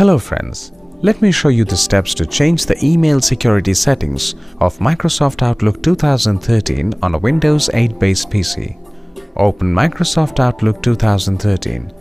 Hello friends, let me show you the steps to change the email security settings of Microsoft Outlook 2013 on a Windows 8 based PC. Open Microsoft Outlook 2013.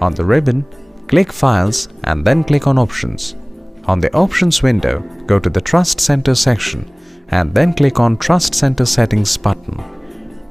On the ribbon, click Files and then click on Options. On the Options window, go to the Trust Center section and then click on Trust Center Settings button.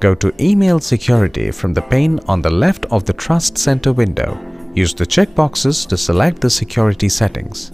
Go to Email Security from the pane on the left of the Trust Center window. Use the checkboxes to select the security settings.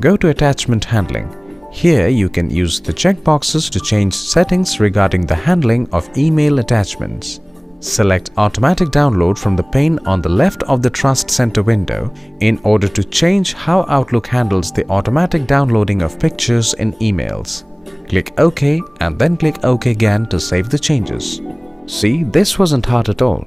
Go to Attachment Handling. Here you can use the checkboxes to change settings regarding the handling of email attachments. Select Automatic Download from the pane on the left of the Trust Center window in order to change how Outlook handles the automatic downloading of pictures in emails. Click OK and then click OK again to save the changes. See, this wasn't hard at all.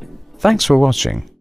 Thanks for watching.